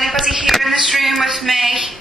anybody here in this room with me?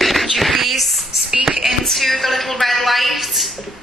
Could you please speak into the little red light?